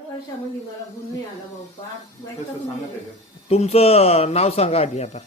वर्षामध्ये मला गुण नाही आला भाऊ फार वैतागून गेले. तुमचं नाव सांगा आधी आता.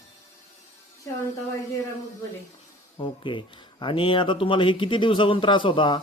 शांताबाई जयराम उद्बले ओके. आणि आता तुम्हाला हे किती दिवसापासून त्रास होता?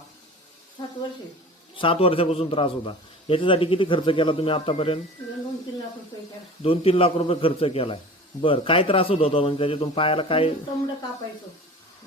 सात वर्षे. सात वर्षापासून त्रास होता. याच्यासाठी किती खर्च केला तुम्ही आतापर्यंत? दोन तीन लाख रुपये करा दोन तीन लाख रुपये खर्च केलाय. बर काय त्रास होत होता म्हणजे त्याच्यातून? पायाला काय? कमडं कापायचं.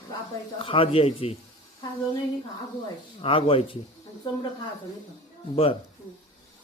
कापायचं असं. खाज यायची. नाही खा आग व्हायची आग व्हायची आणि चमडं खायचं नाही का बर. हं.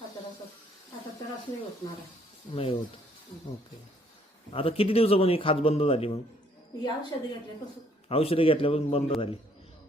आता असं आता त्रास नाही होत मला नाही होत. ओके. आता किती दिवसापासून ही खाज बंद झाली मग? ही औषधं घेतले कसं औषधे घेतल्यापासून बंद झाली.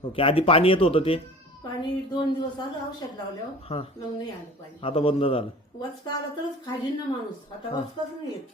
ओके आधी पाणी येत होतं ते? पाणी दोन दिवस आलं औषध लावल्यावर. हां. मग नाही आलं पाणी. आता बंद झालं. वचका आला तरच खाजीन ना माणूस. आता वचकाच नाही येत.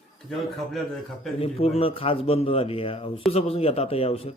खपल्या खपल्या आणि पूर्ण खाज बंद झाली या औषध. दिवसापासून घेता आता हे औषध?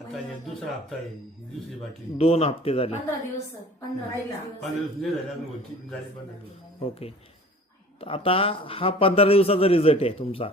आता हे दुसरा हप्ता आहे ही दुसरी बाटली. दोन हप्ते झाले. पंधरा दिवस सर पंधरा वीस दिवस. पंधरा दिवस नाही झाले अजून होती झाली पंधरा दिवस. ओके. तर आता हा पंधरा दिवसाचा रिझल्ट आहे तुमचा.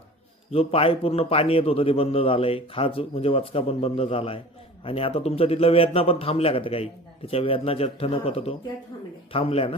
जो पाय पूर्ण पाणी येत होतं ते बंद झालंय. खाज म्हणजे वचका पण बंद झालाय. आणि आता तुमच्या तिथल्या वेदना पण थांबल्या का त्या काही? त्याच्या वेदनाच्या ठणक होता तो? त्या थांबल्या. थांबल्या ना?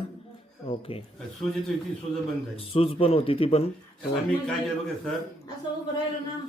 ओके. सूज येत होती सूज बंद झाली. सूज पण होती ती पण. आम्ही काय केलं बघा सर? असं उभं राहिलं ना.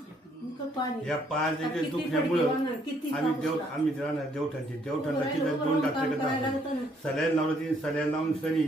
पाणी या पाच किती एक दुखण्यामुळं पडकी वाहणार, किती आम्ही पाऊस देव. आम्ही राहणार देवठांचे देवठांना उभं तिथं राहिलं, दोन उभं डॉक्टर राहून काम करायला लागतं ना. सलाईन लावलं ती सलाईन लावून सरी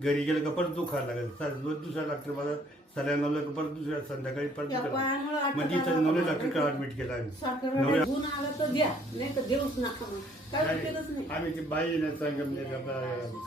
घरी गेलं का परत दुखायला लागेल सर दुसरा डॉक्टर मला सलाईन लावलं का परत दुसऱ्या संध्याकाळी परत या दुखायला पायामुळं लागलं. आटका मग तिथं नवऱ्या. डॉक्टरकडे ऍडमिट केलं आम्ही साखर नवऱ्या- गुण आला तर द्या नाही तर देऊच नका मग काय उपयोगच नाही आम्ही ती बाई ना संगमनेर आपला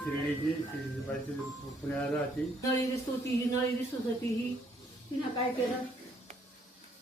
शिर्डीची शिर्डी बाईची पुण्याला राहते नळी दिसत होती ही नळी दिसत होती ही तिनं काय केलं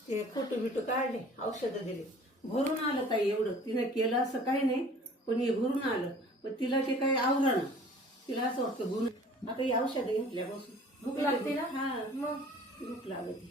ते फोटो बिटो काढले औषधं दिले. भरून आलं काही एवढं. तिनं केलं असं काही नाही पण हे भरून आलं. पण तिला ते काही आवरण तिला असं वाटतं गुण आता ही औषधं घेतल्यापासून भूक लागते ना? हा. मग? भूक लागते